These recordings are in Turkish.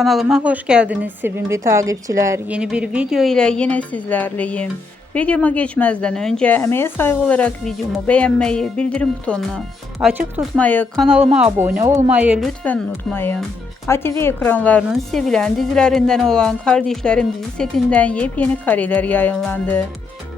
Kanalıma hoş geldiniz sevimli takipçiler. Yeni bir video ile yine sizlerleyim. Videoma geçmezden önce emeğe saygı olarak videomu beğenmeyi, bildirim butonunu açık tutmayı, kanalıma abone olmayı lütfen unutmayın. ATV ekranlarının sevilen dizilerinden olan Kardeşlerim dizi setinden yepyeni kareler yayınlandı.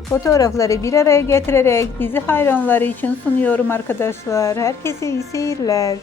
Fotoğrafları bir araya getirerek dizi hayranları için sunuyorum arkadaşlar. Herkese iyi seyirler.